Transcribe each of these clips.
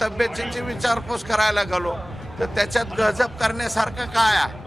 तब्येतीची विचारपूस करायला गेलो तर त्याच्यात गजब करण्यासारखं काय आहे?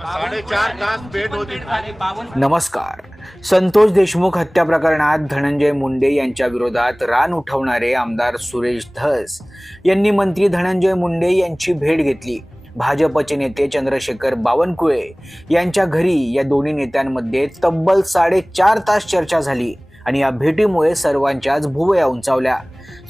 नमस्कार. संतोष देशमुख हत्या प्रकरणात धनंजय मुंडे यांच्या विरोधात रान उठवणारे आमदार सुरेश धस यांनी मंत्री धनंजय मुंडे यांची भेट घेतली. भाजपचे नेते चंद्रशेखर बावनकुळे यांच्या घरी या दोन्ही नेत्यांमध्ये तब्बल साडेचार तास चर्चा झाली. आणि या भेटीमुळे सर्वांच्याच भुवया उंचावल्या.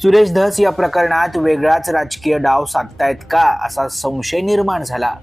सुरेश धस या प्रकरणात वेगळाच राजकीय डाव साधतायत का असा संशय निर्माण झाला.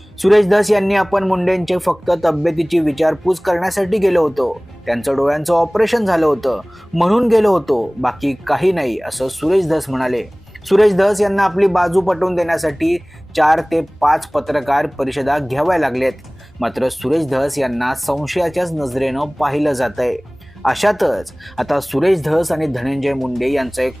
सुरेश धस यांनी आपण मुंडेंचे फक्त तब्येतीची विचारपूस करण्यासाठी गेलो होतो. त्यांचं डोळ्यांचं ऑपरेशन झालं होतं. म्हणून गेलो होतो. बाकी काही नाही असं सुरेश धस म्हणाले. सुरेश धस यांना आपली बाजू पटवून देण्यासाठी चार ते पाच पत्रकार परिषदा घ्याव्या लागलेत. मात्र सुरेश धस यांना संशयाच्याच नजरेनं पाहिलं जात आहे अशातच आता सुरेश धस आणि धनंजय मुंडे यांचा एक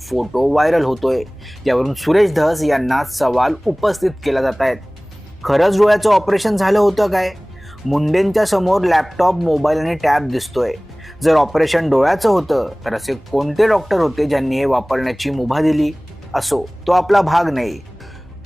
फोटो व्हायरल होतोय त्यावरून सुरेश धस यांना सवाल उपस्थित केला जात आहेत. खरंच डोळ्याचं ऑपरेशन झालं होतं काय? मुंडेंच्या समोर लॅपटॉप मोबाईल आणि टॅब दिसतोय. जर ऑपरेशन डोळ्याचं होतं तर असे कोणते डॉक्टर होते ज्यांनी हे वापरण्याची मुभा दिली? असो तो आपला भाग नाही.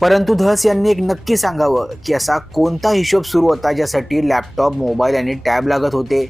परंतु धस यांनी एक नक्की सांगावं की असा कोणता हिशोब सुरू होता ज्यासाठी लॅपटॉप मोबाईल आणि टॅब लागत होते?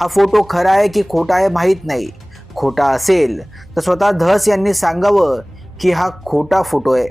हा फोटो खरा आहे की खोटा आहे माहीत नाही. खोटा असेल तर स्वतः धस यांनी सांगावं की हा खोटा फोटो आहे.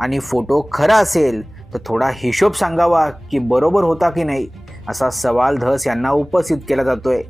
आणि फोटो खरा असेल तर थोडा हिशोब सांगावा की बरोबर होता की नाही असा सवाल धस यांना उपस्थित केला जातोय.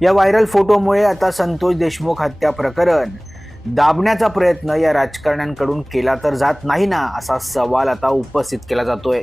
या व्हायरल फोटोमुळे आता संतोष देशमुख हत्या प्रकरण दाबण्याचा प्रयत्न या राजकारण्यांकडून केला तर जात नाही ना असा सवाल आता उपस्थित केला जातोय.